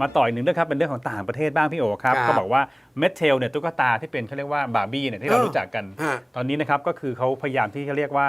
มาต่ออีกหนึ่งเรื่องครับเป็นเรื่องของต่างประเทศบ้างพี่โอครับครับก็บอกว่าเมทเทลเนี่ยตุ๊กตาที่เป็นเขาเรียกว่าบาร์บี้เนี่ยที่เราเออรู้จักกัน ฮะ ตอนนี้นะครับก็คือเขาพยายามที่เขาเรียกว่า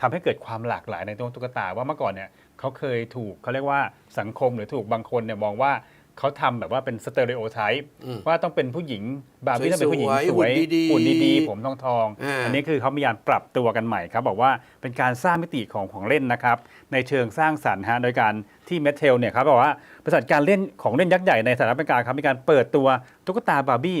ทำให้เกิดความหลากหลายในตัวตุ๊กตาว่าเมื่อก่อนเนี่ยเขาเคยถูกเขาเรียกว่าสังคมหรือถูกบางคนเนี่ยมองว่า เขาทำแบบว่าเป็นสเตอริโอไทป์อืมว่าต้องเป็นผู้หญิงบาร์บี้ต้องเป็นผู้หญิงสวยๆสวยหุ่นดีๆหุ่นดีๆ ผมทองทองๆอ่าอันนี้คือเขามีการปรับตัวกันใหม่ครับ บอกว่าเป็นการสร้างมิติของของเล่นนะครับ ในเชิงสร้างสรรค์ฮะโดยการที่เมทเทลเนี่ยครับบอกว่าบริษัทการเล่นของเล่นยักษ์ใหญ่ในสหรัฐอเมริกาครับมีการเปิดตัวตุ๊กตาบาร์บี้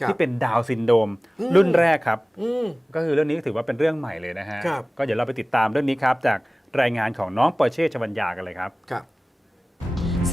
ครับที่เป็นดาวน์ซินโดรมอืมรุ่นแรกครับอืมก็คือเรื่องนี้ถือว่าเป็นเรื่องใหม่เลยนะฮะครับก็เดี๋ยวเราไปติดตามเรื่องนี้ครับจากรายงานของน้องปอร์เช่ชวัญญากันเลยครับครับ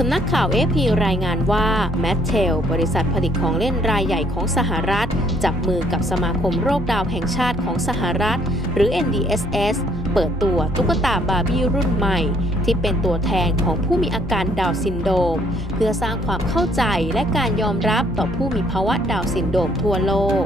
สำนักข่าว AP รายงานว่า m a t t e l บริษัทผลิตของเล่นรายใหญ่ของสหรัฐ จับมือกับสมาคมโรคดาวแห่งชาติของสหรัฐ หรือ NDSS เปิดตัวตุ๊กตาบาร์บี้รุ่นใหม่ ที่เป็นตัวแทนของผู้มีอาการดาวซินโดม เพื่อสร้างความเข้าใจและการยอมรับต่อผู้มีภาวะดาวซินโดมทั่วโลก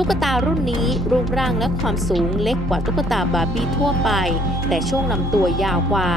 ตุ๊กตารุ่นนี้รูปร่างและความสูงเล็กกว่าตุ๊กตาบาร์บี้ทั่วไป แต่ช่วงลำตัวยาวกว่า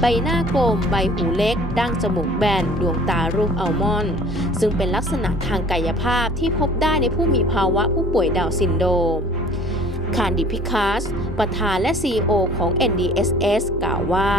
ใบหน้ากลม ใบหูเล็ก ดั้งจมูกแบน ดวงตารูปอัลมอนด์ ซึ่งเป็นลักษณะทางกายภาพที่พบได้ในผู้มีภาวะผู้ป่วยดาวซินโดรม คานดิพิคัสประธานและ CEO ของ NDSS กล่าวว่า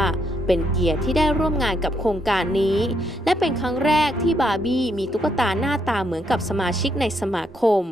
เป็นเกียรติที่ได้ร่วมงานกับโครงการนี้ และเป็นครั้งแรกที่บาร์บี้มีตุ๊กตาหน้าตาเหมือนกับสมาชิกในสมาคม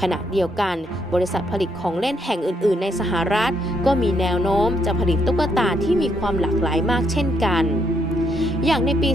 ขณะเดียวกัน บริษัทผลิตของเล่นแห่งอื่น ๆ ในสหรัฐ ก็มีแนวโน้มจะผลิตตุ๊กตาที่มีความหลากหลายมากเช่นกันอย่างในปี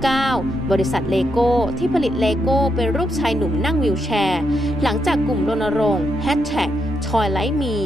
2559 บริษัทเลโก้ที่ผลิตเลโก้เป็นรูปชายหนุ่มนั่งวิวแชร์ หลังจากกลุ่มรณรงค์ Hashtag ช ชอยไลท์มี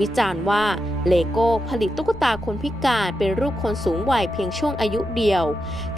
วิจารณ์ว่าเลโก้ผลิตตุ๊กตาคนพิการเป็นรูปคนสูงวัยเพียงช่วงอายุเดียว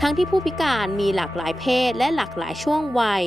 ทั้งที่ผู้พิการมีหลากหลายเพศและหลากหลายช่วงวัย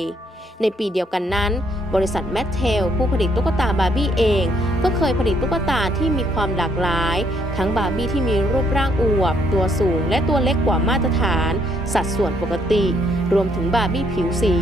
ในปีเดียวกันนั้น บริษัทแมทเทลผู้ผลิตตุ๊กตาบาร์บี้เอง ก็เคยผลิตตุ๊กตาที่มีความหลากหลาย ทั้งบาร์บี้ที่มีรูปร่างอวบ ตัวสูงและตัวเล็กกว่ามาตรฐาน สัดส่วนปกติ รวมถึงบาร์บี้ผิวสี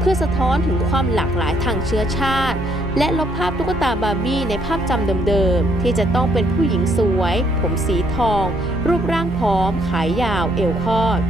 เพื่อสะท้อนถึงความหลากหลายทางเชื้อชาติ และลบภาพตุ๊กตาบาร์บี้ในภาพจำเดิมๆ ที่จะต้องเป็นผู้หญิงสวย ผมสีทอง รูปร่างผอม ขายยาวเอวคอด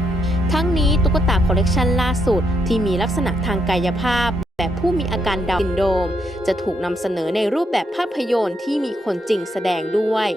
ทั้งนี้ตุ๊กตาคอลเลกชันล่าสุด ที่มีลักษณะทางกายภาพแบบผู้มีอาการดาวน์ซินโดม จะถูกนำเสนอในรูปแบบภาพยนตร์ที่มีคนจริงแสดงด้วย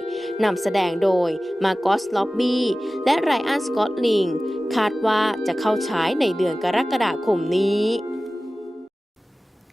นำแสดงโดยมาร์กสล็อบบี้และไรอันสกอตลิง คาดว่าจะเข้าฉายในเดือนกรกฎาคมนี้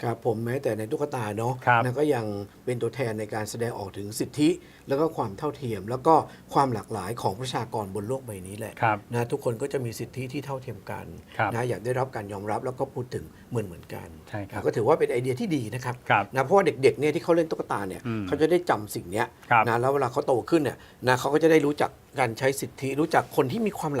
ครับผมแม้แต่ในตุ๊กตาเนาะครับนะก็ยังเป็นตัวแทนในการแสดงออกถึงสิทธิ แล้วก็ความเท่าเทียม แล้วก็ความหลากหลายของประชากรบนโลกใบนี้แหละครับนะทุกคนก็จะมีสิทธิที่เท่าเทียมกันครับนะอยากได้รับการยอมรับแล้วก็พูดถึงเหมือนเหมือนกันใช่ครับนะก็ถือว่าเป็นไอเดียที่ดีนะครับครับนะเพราะว่าเด็กๆเนี่ยที่เขาเล่นตุ๊กตาเนี่ยอืมเขาจะได้จำสิ่งเนี้ยครับ นะแล้วเวลาเขาโตขึ้นเนี่ยนะเขาก็จะได้รู้จักการใช้สิทธิรู้จักคนที่มีความห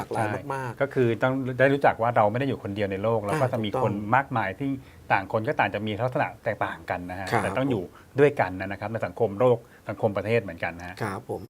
ลากหลายใช่มาก ก็คือต้องได้รู้จักว่าเราไม่ได้อยู่คนเดียวในโลก แล้วก็อ่าจะมีถูกต้องคนมากมายที่ต่างคนก็ต่างจะมีลักษณะแตกต่างกันนะฮะครับ แต่ต้องอยู่ด้วยกันนะครับในสังคมโลกสังคมประเทศเหมือนกันนะฮะ ๆ ครับผม